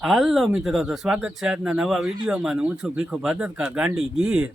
હાલો મિત્રો, તો સ્વાગત છે આજના નવા વિડીયોમાં હું છું ભીખો ભાદરકા ગાંડી ગીર.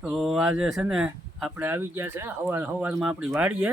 તો આજે છે ને આપણે આવી ગયા છે સવાર સવારમાં આપણી વાડીએ.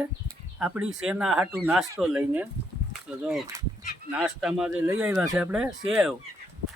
આપણી સેના હાટું નાસ્તો લઈને. તો જો, નાસ્તામાં જે લઈ આવ્યા છે આપણે, સેવ.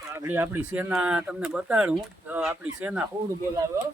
આગળ આપણી સેના તમને બતાડું. તો આપણી સેના હુડ બોલાવ્યો.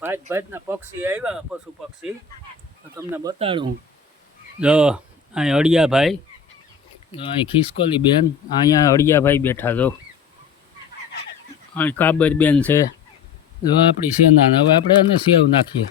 ભાત ભાતના પક્ષી આવ્યા, પશુ પક્ષી. તો તમને બતાડું. જો, અહીં અડિયાભાઈ. અહીં ખિસકોલી બેન, અહીંયા અડિયાભાઈ બેઠા જો અહીં કાબર છે. જો આપણી સેના હવે આપણે એને સેવ નાખીએ.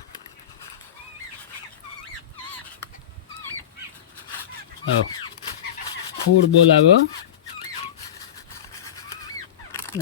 હો. ફૂડ બોલાવ્યો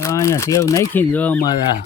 અહીંયા સેવ નાખીને જો અમારા,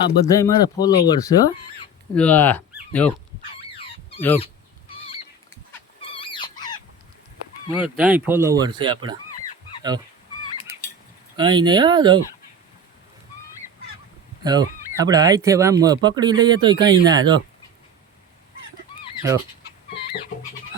આ બધાય મારા ફોલોવર છે. જો આ, જો જો. બધાય ફોલોવર છે આપણા. હો કાંઈ નહીં, હા જો હવ આપણે હાથે આમ પકડી લઈએ તોય કાંઈ ના જો હો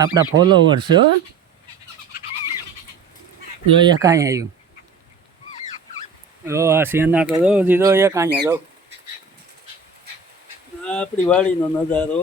આપણા ફોલોવર છે, હો. જો એ કાંઈ આવ્યું. જો આ સેના તો દીધો એ કાંઈ જો આ આપણી વાડીનો નજારો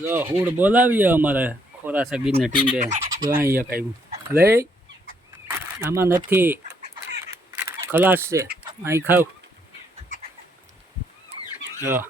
જો હુડ બોલાવીએ અમારે ખોરાસા સગીરને ટીમે જો અહીં એક આવ્યું લે. આમાં નથી. ખલાસ છે. અહીં ખાવ. જો.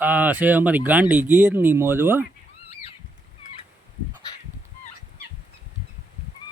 આ છે અમારી ગાંડી ગીરની મોજ, હો.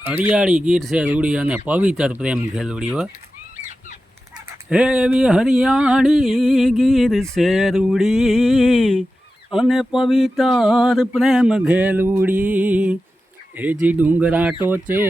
હરિયાળી ગીર છે રૂડી અને પવિત્ર પ્રેમ ખેલુડી હો એવી હરિયાળી ગીર છે રૂડી. અને પવિત્ર પ્રેમ ઘેલુડી એ જે ડુંગરા ટોચે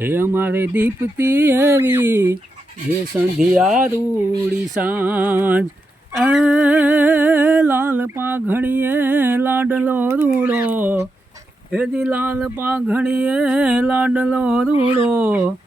હે અમારે દીપતી એવી. હે સંધ્યા રૂડી સાંજ. એ લાલ પાઘણીએ લાડલો રૂડો. હે જી લાલ પાઘણીએ લાડલો રૂડો.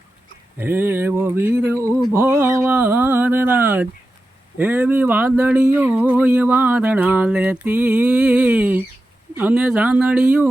એવો વીર ઊભો વાર રાજ એવી વાદળીઓ એ વાદળા લેતી અને જાનડીઓ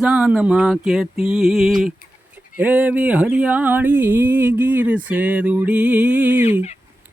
જાનમાં કેતી. એવી હરિયાળી ગીર છે રૂડી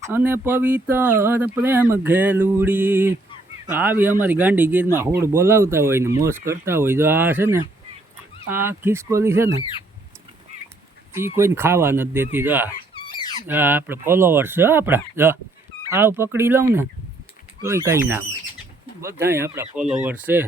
અને પવિત્ર પ્રેમ ઘેલુડી. આવી અમારી ગાંડી ગીરમાં હોડ બોલાવતા હોય ને મોસ કરતા હોય જો આ છે ને, આ ખિસકોલી છે ને એ કોઈને ખાવા નથી દેતી, જો આ. આપણે ફોલોવર્સ છે આપણા, જો. આવ પકડી લઉં ને, તોય કંઈ ના હોય. બધાય આપણા ફોલોવર છે.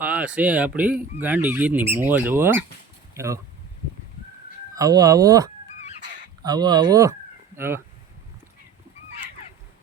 આ છે આપણી ગાંડી ગીરની મોજ, હો. આવો. આવો આવો. આવો.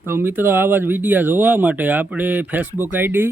તો મિત્રો, આવા જ વિડીયા જોવા માટે આપણે Facebook ID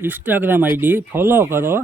Instagram ID follow કરો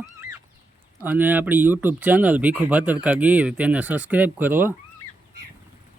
અને આપણી યુટ્યુબ ચેનલ ભીખુ ભાતરકા ગીર, તેને સબસ્ક્રાઈબ કરો.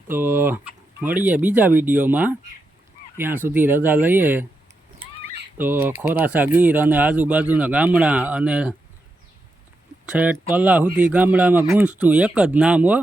તો મળીએ બીજા વિડીયોમાં. ત્યાં સુધી રજા લઈએ. તો ખોરાસા ગીર અને આજુબાજુના ગામડા અને છેઠ પલ્લા સુધી ગામડામાં ગુંજતું એક જ નામ હો,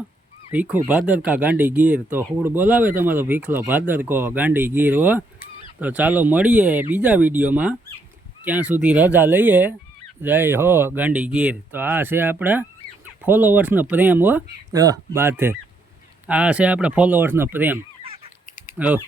ભીખુ ભાદરકા ગાંડી ગીર. તો હુડ બોલાવે તમારો ભીખલો ભાદરકો ગાંડી ગીર હો. તો ચાલો મળીએ બીજા વિડીયોમાં. ત્યાં સુધી રજા લઈએ. જય હો ગાંડી ગીર. તો આ છે આપણા ફોલોવર્સનો પ્રેમ હો. હ બાથે. આ છે આપણા ફોલોવર્સનો પ્રેમ. હો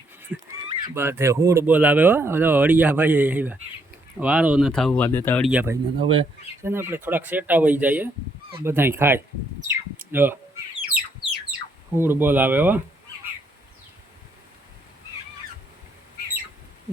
બાથે હુડ બોલાવે હો. અડિયાભાઈ આવ્યા. વારો ન થવા દેતા અડિયાભાઈને. હવે છે ને આપણે થોડાક સેટા વહી જઈએ. બધા ખાય. જો. હુડ બોલાવે હો.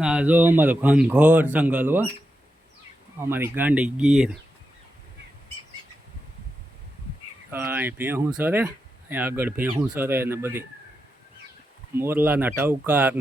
આ જો અમારો ઘનઘોર જંગલ હો. અમારી ગાંડી ગીર. કાંઈ ભેહું સરે આગળ ભેહું સરે ને બધી. મોરલાના ટવકાર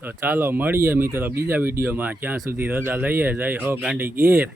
તો ચાલો મળીએ મિત્રો બીજા વિડીયોમાં. ત્યાં સુધી રજા લઈએ. જય હો ગાંડી ગીર.